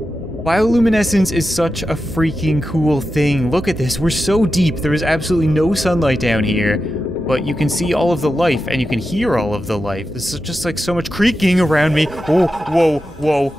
Bioluminescence is such a freaking cool thing. Look at this, we're so deep, there is absolutely no sunlight down here, but you can see all of the life and you can hear all of the life. This is just like so much creaking around me. Oh, whoa, whoa.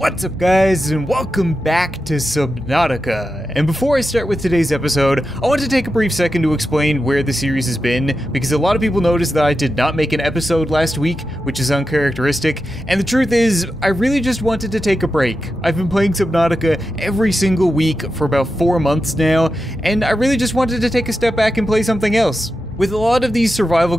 What's up guys and welcome back to Subnautica. And before I start with today's episode, I want to take a brief second to explain where the series has been, because a lot of people noticed that I did not make an episode last week, which is uncharacteristic, and the truth is, I really just wanted to take a break. I've been playing Subnautica every single week for about four months now, and I really just wanted to take a step back and play something else. With a lot of these survival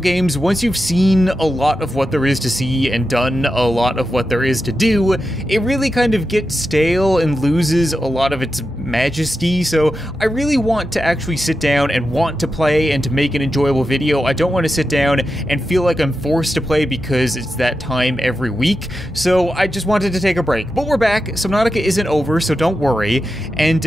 games, once you've seen a lot of what there is to see and done a lot of what there is to do, it really kind of gets stale and loses a lot of its majesty, so I really want to actually sit down and want to play and to make an enjoyable video. I don't want to sit down and feel like I'm forced to play because it's that time every week, so I just wanted to take a break. But we're back, Subnautica isn't over, so don't worry, and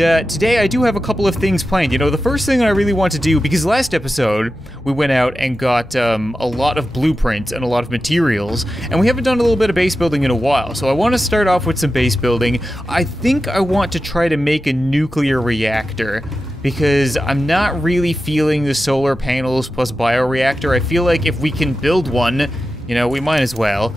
uh, today I do have a couple of things planned. You know, the first thing I really want to do, because last episode, we went out and got um, a lot of blueprints and a lot of materials, and we haven't done a little bit of base building in a while, so I want to start off with some base building. I think I want to try to make a nuclear reactor, because I'm not really feeling the solar panels plus bioreactor. I feel like if we can build one, you know, we might as well.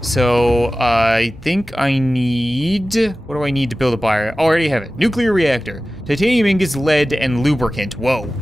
So, I think I need... What do I need to build a bio? Oh, already have it. Nuclear reactor. Titanium ingots, lead, and lubricant. Whoa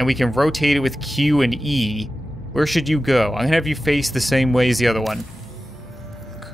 and we can rotate it with Q and E. Where should you go? I'm gonna have you face the same way as the other one.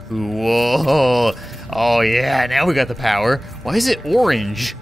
Cool. Oh yeah, now we got the power. Why is it orange?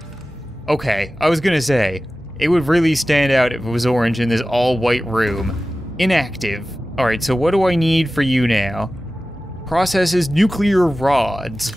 Okay, I was gonna say, it would really stand out if it was orange in this all white room. Inactive. All right, so what do I need for you now? Processes nuclear rods.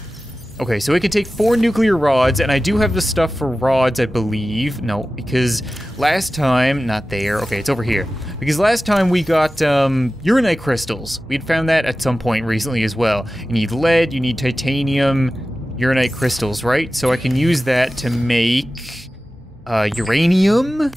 Okay, so it can take four nuclear rods, and I do have the stuff for rods, I believe. No, because last time, not there, okay, it's over here. Because last time we got um, uraninite crystals. We had found that at some point recently as well. You need lead, you need titanium, uraninite crystals, right? So I can use that to make uh, uranium,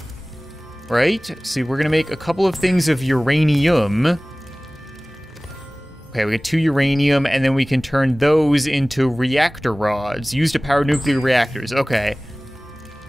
right? So we're gonna make a couple of things of uranium. Okay, we get two uranium, and then we can turn those into reactor rods, used to power nuclear reactors. Okay.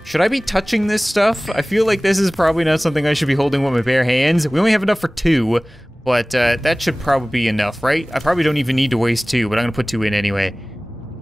Should I be touching this stuff? I feel like this is probably not something I should be holding with my bare hands. We only have enough for two, but uh, that should probably be enough, right? I probably don't even need to waste two, but I'm gonna put two in anyway.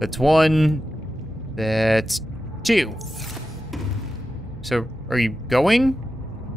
That's one. That's two. So, are you going?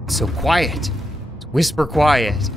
It's so quiet. It's whisper quiet.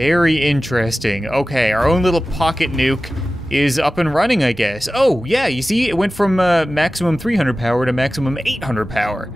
Very interesting. Okay, our own little pocket nuke is up and running, I guess. Oh, yeah, you see, it went from uh, maximum 300 power to maximum 800 power.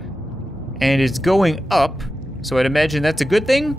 And it's going up, so I'd imagine that's a good thing?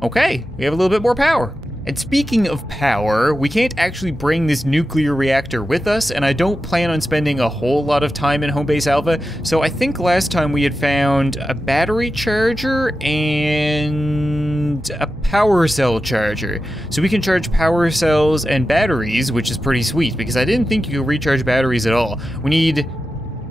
Okay, we have a little bit more power. And speaking of power, we can't actually bring this nuclear reactor with us, and I don't plan on spending a whole lot of time in Homebase Alpha, so I think last time we had found a battery charger and a power cell charger. So we can charge power cells and batteries, which is pretty sweet, because I didn't think you could recharge batteries at all. We need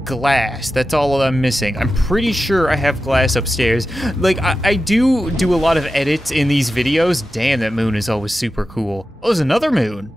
glass. That's all I'm missing. I'm pretty sure I have glass upstairs. Like, I, I, do do a lot of edits in these videos. Damn, that moon is always super cool. Oh, there's another moon.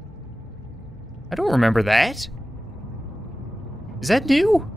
I don't remember that. Is that new?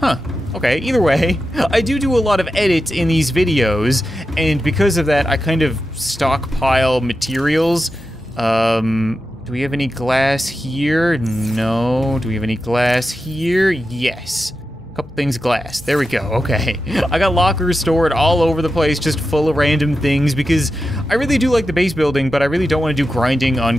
Huh. Okay, either way, I do do a lot of edits in these videos, and because of that, I kind of stockpile materials. Um, do we have any glass here? No. Do we have any glass here? Yes A couple things glass. There we go, okay. I got lockers stored all over the place, just full of random things, because I really do like the base building, but I really don't want to do grinding on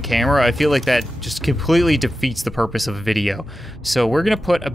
camera. I feel like that just completely defeats the purpose of a video. So we're gonna put a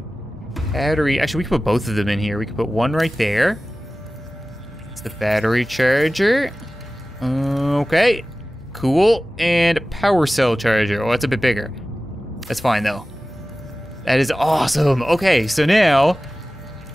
battery, actually we can put both of them in here. We can put one right there. It's the battery charger. Okay, cool. And power cell charger, oh, that's a bit bigger. That's fine though. That is awesome. Okay, so now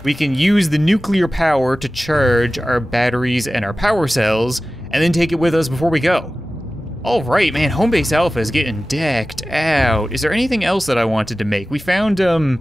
we can use the nuclear power to charge our batteries and our power cells, and then take it with us before we go. All right, man, Homebase Alpha is getting decked out. Is there anything else that I wanted to make? We found um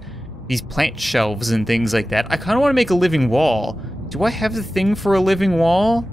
these plant shelves and things like that. I kind of want to make a living wall. Do I have the thing for a living wall?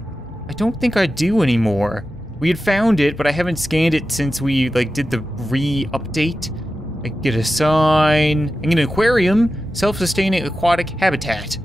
I don't think I do anymore. We had found it, but I haven't scanned it since we like did the re-update. I get a sign. I get an aquarium, self-sustaining aquatic habitat.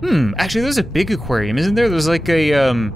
Hmm, actually there's a big aquarium, isn't there? There's like a, um,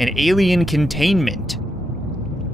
an alien containment.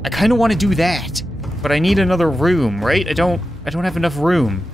I kind of want to do that, but I need another room, right? I don't, I don't have enough room.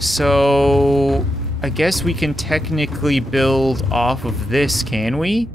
So, I guess we can technically build off of this, can we?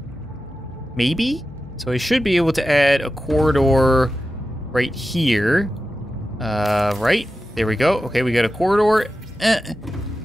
Maybe? So I should be able to add a corridor right here. Uh, right? There we go. Okay, we got a corridor. Eh.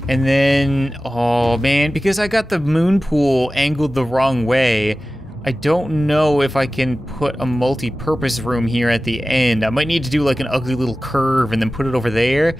And then, oh man, because I got the moon pool angled the wrong way, I don't know if I can put a multi-purpose room here at the end. I might need to do like an ugly little curve and then put it over there.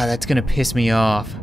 Ah, that's gonna piss me off.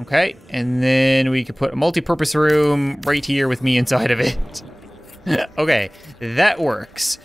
Okay, and then we could put a multi-purpose room right here with me inside of it. okay, that works.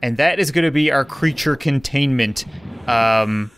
And that is gonna be our creature containment. Um,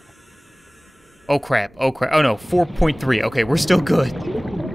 oh crap, oh crap, oh no, 4.3, okay, we're still good.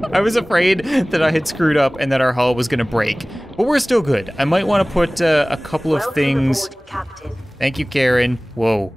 I was afraid that I had screwed up and that our hull was gonna break, but we're still good. I might wanna put uh, a couple of things. Aboard, Thank you, Karen. Whoa.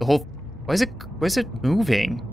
The whole, why is it, why is it moving?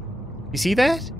You see that?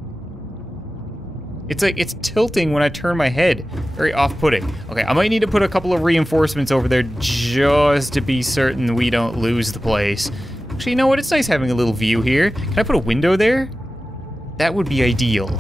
It's like, it's tilting when I turn my head. Very off-putting. Okay, I might need to put a couple of reinforcements over there just to be certain we don't lose the place. Actually, you know what? It's nice having a little view here. Can I put a window there? That would be ideal.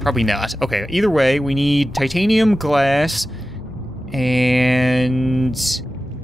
Probably not. Okay, either way, we need titanium glass and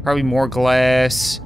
probably more glass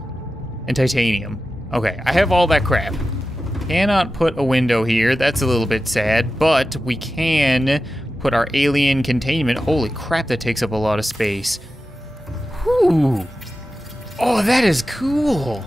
and titanium. Okay, I have all that crap. Cannot put a window here, that's a little bit sad, but we can put our alien containment. Holy crap, that takes up a lot of space. Whew. Oh, that is cool.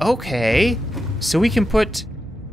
Okay, so we can put,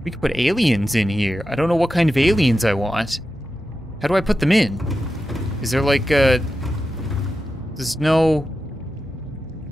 we can put aliens in here. I don't know what kind of aliens I want. How do I put them in? Is there like a, there's no,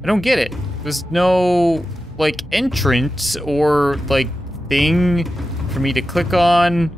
I don't get it. There's no like entrance or like thing for me to click on?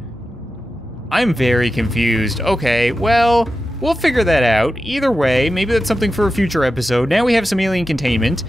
I'm very confused. Okay, well, we'll figure that out. Either way, maybe that's something for a future episode. Now we have some alien containment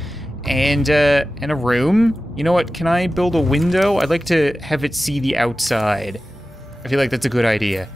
and uh, and a room. You know what? Can I build a window? I'd like to have it see the outside. I feel like that's a good idea.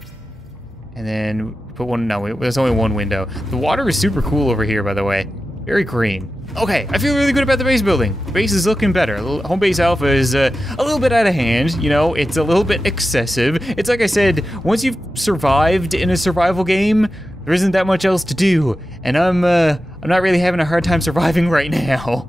And then put one. No, there's only one window. The water is super cool over here, by the way. Very green. Okay, I feel really good about the base building. Base is looking better. Home base alpha is uh, a little bit out of hand. You know, it's a little bit excessive. It's like I said, once you've survived in a survival game, there isn't that much else to do. And I'm, uh, I'm not really having a hard time surviving right now.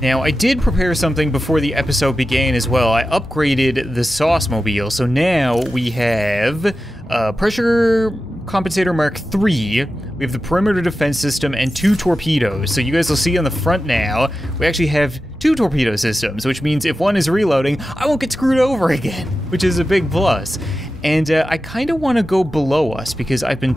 Now, I did prepare something before the episode began as well. I upgraded the Sauce Mobile, so now we have uh, pressure compensator Mark III. We have the perimeter defense system and two torpedoes. So you guys will see on the front now, we actually have two torpedo systems, which means if one is reloading, I won't get screwed over again, which is a big plus. And uh, I kind of want to go below us because I've been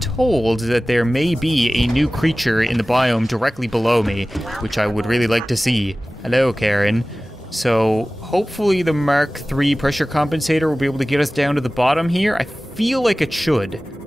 told that there may be a new creature in the biome directly below me, which I would really like to see. Hello, Karen. So hopefully the Mark III pressure compensator will be able to get us down to the bottom here. I feel like it should.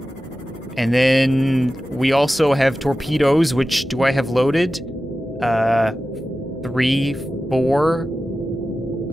And then we also have torpedoes, which do I have loaded? Uh, three, four.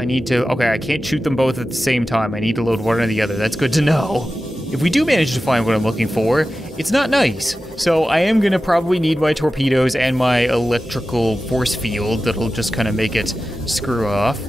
I need to, okay, I can't shoot them both at the same time. I need to load one or the other. That's good to know. If we do manage to find what I'm looking for, it's not nice. So I am gonna probably need my torpedoes and my electrical force field that'll just kind of make it screw off.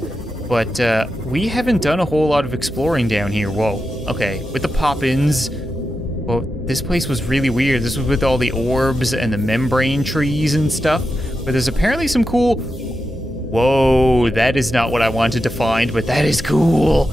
But uh, we haven't done a whole lot of exploring down here. Whoa, okay, with the pop-ins, well, this place was really weird. This was with all the orbs and the membrane trees and stuff. But there's apparently some cool... Whoa, that is not what I wanted to find, but that is cool.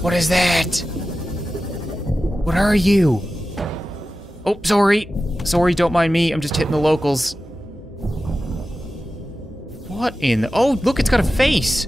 What is that? What are you? Oh, sorry. Sorry, don't mind me. I'm just hitting the locals. What in the... Oh, look, it's got a face.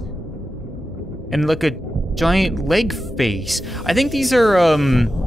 And look, a giant leg face. I think these are, um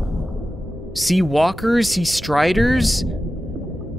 Sea walkers, sea striders.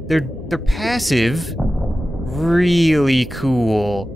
They're they're passive. Really cool.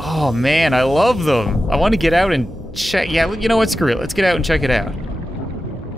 Oh man, I love them. I want to get out and check. Yeah, you know what? Screw it. Let's get out and check it out.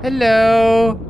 Hello.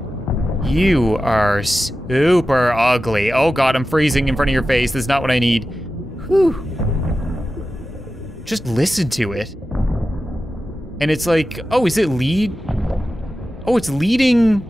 You are super ugly. Oh god, I'm freezing in front of your face. That's not what I need. Whew. Just listen to it. And it's like, oh, is it lead? Oh, it's leading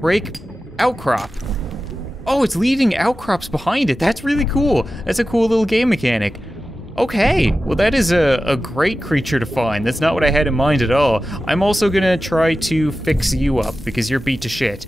break outcrop. Oh, it's leading outcrops behind it. That's really cool. That's a cool little game mechanic. Okay, well that is a, a great creature to find. That's not what I had in mind at all. I'm also gonna try to fix you up because you're beat to shit.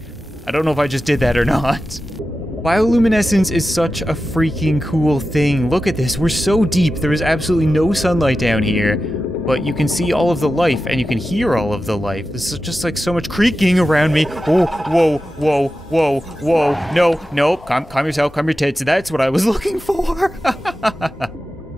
I don't know if I just did that or not. Bioluminescence is such a freaking cool thing. Look at this, we're so deep, there is absolutely no sunlight down here. But you can see all of the life and you can hear all of the life. This is just like so much creaking around me. Oh, whoa, whoa, whoa, whoa. No, no, calm, calm yourself, calm your tits. That's what I was looking for.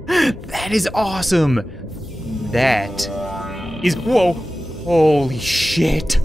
that is awesome. That is, whoa, holy shit.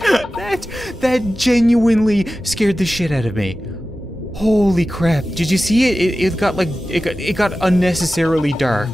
that, that genuinely scared the shit out of me. Holy crap, did you see it? It, it got like, it got, it got unnecessarily dark.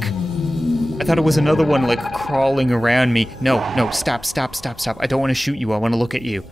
I thought it was another one like crawling around me. No, no, stop, stop, stop, stop. I don't want to shoot you, I want to look at you.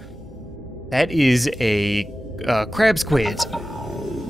That is a uh, crab squid.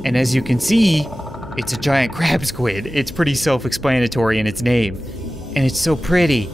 And as you can see, it's a giant crab squid. It's pretty self-explanatory in its name. And it's so pretty.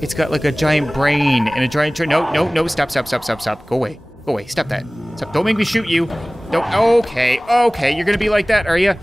It's got like a giant brain and a giant... no, no, no, stop, stop, stop, stop, stop. Go away. Go away. Stop that. Stop. Don't make me shoot you. Don't... Okay, okay. You're gonna be like that, are you?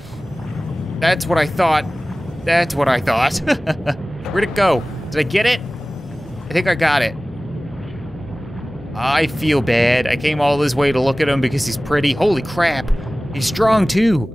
That's what I thought. That's what I thought. Where'd it go? Did I get it? I think I got it. I feel bad. I came all this way to look at him because he's pretty. Holy crap. He's strong too.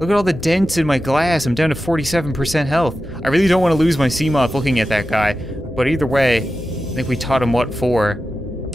Look at all the dents in my glass. I'm down to 47% health. I really don't want to lose my Seamoth looking at that guy. But either way, I think we taught him what for.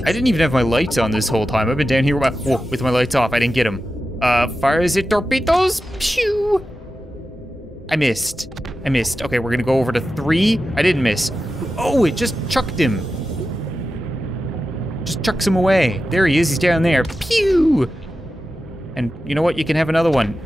I didn't even have my lights on this whole time. I've been down here with my, whoa, with my lights off. I didn't get him. Uh, fires it torpedoes. Pew! I missed. I missed. Okay, we're gonna go over to three. I didn't miss. Oh, it just chucked him. Just chucks him away. There he is. He's down there. Pew! And you know what? You can have another one.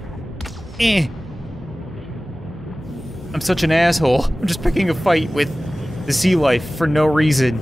Eh. I'm such an asshole. I'm just picking a fight with the sea life for no reason.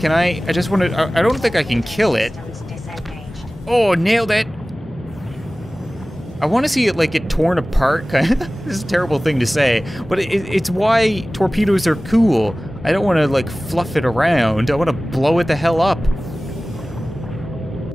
Can I? I just want to. I don't think I can kill it. Oh, nailed it. I want to see it like get torn apart. this is a terrible thing to say, but it, it's why torpedoes are cool. I don't want to like fluff it around. I want to blow it the hell up.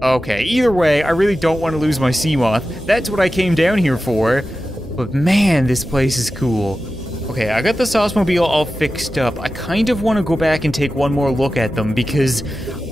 Okay, either way, I really don't want to lose my Seamoth. That's what I came down here for. But man, this place is cool. Okay, I got the Saucemobile all fixed up. I kind of want to go back and take one more look at them because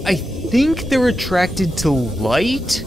I think they're attracted to light,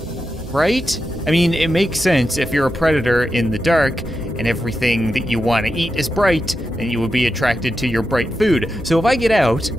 right? I mean, it makes sense if you're a predator in the dark and everything that you want to eat is bright, then you would be attracted to your bright food. So if I get out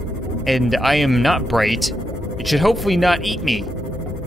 and I am not bright, it should hopefully not eat me.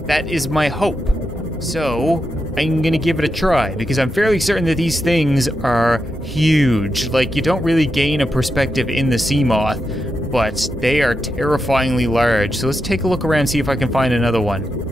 That is my hope. So, I'm gonna give it a try because I'm fairly certain that these things are huge. Like, you don't really gain a perspective in the Seamoth, but they are terrifyingly large. So let's take a look around see if I can find another one.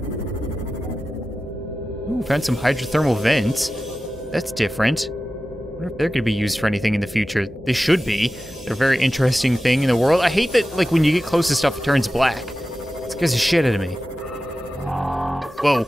Ooh, found some hydrothermal vents. That's different. I wonder if they're gonna be used for anything in the future. They should be. They're a very interesting thing in the world. I hate that, like, when you get close to stuff, it turns black. It scares the shit out of me. Whoa.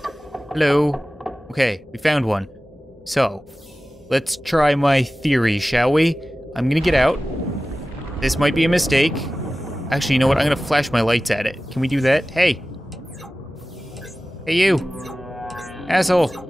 Hello. Okay, we found one. So, let's try my theory, shall we? I'm gonna get out. This might be a mistake. Actually, you know what? I'm gonna flash my lights at it. Can we do that? Hey. Hey, you. Asshole.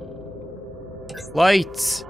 Lights.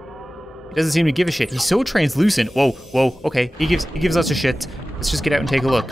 He doesn't seem to give a shit. He's so translucent. Whoa, whoa, okay. He gives he gives us a shit. Let's just get out and take a look.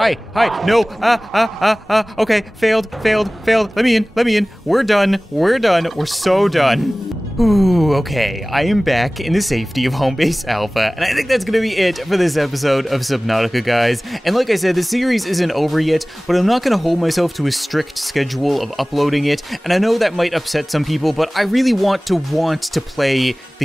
Hi, hi, no, ah, ah, ah, ah, okay, failed, failed, failed, let me in, let me in, we're done, we're done, we're so done. Ooh, okay, I am back in the safety of Home Base Alpha, and I think that's gonna be it for this episode of Subnautica, guys. And like I said, the series isn't over yet, but I'm not gonna hold myself to a strict schedule of uploading it, and I know that might upset some people, but I really want to want to play the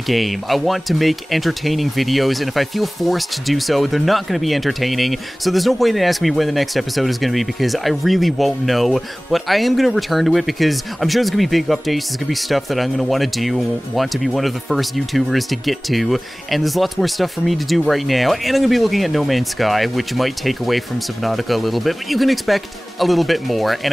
game. I want to make entertaining videos, and if I feel forced to do so, they're not gonna be entertaining, so there's no point in asking me when the next episode is gonna be, because I really won't know, but I am gonna return to it because I'm sure there's gonna be big updates, there's gonna be stuff that I'm gonna wanna do, want to be one of the first YouTubers to get to, and there's lots more stuff for me to do right now, and I'm gonna be looking at No Man's Sky, which might take away from Subnautica a little bit, but you can expect a little bit more, and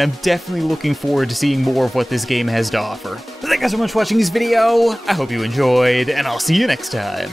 I'm definitely looking forward to seeing more of what this game has to offer. Thank you guys so much for watching this video, I hope you enjoyed, and I'll see you next time.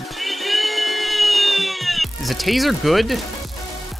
Is a taser good?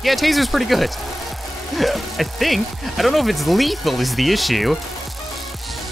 Yeah, taser's pretty good. I think. I don't know if it's lethal is the issue.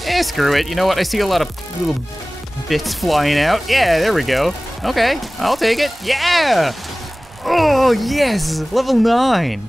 Eh, screw it. You know what? I see a lot of little bits flying out. Yeah, there we go. Okay, I'll take it. Yeah! Oh, yes! Level 9.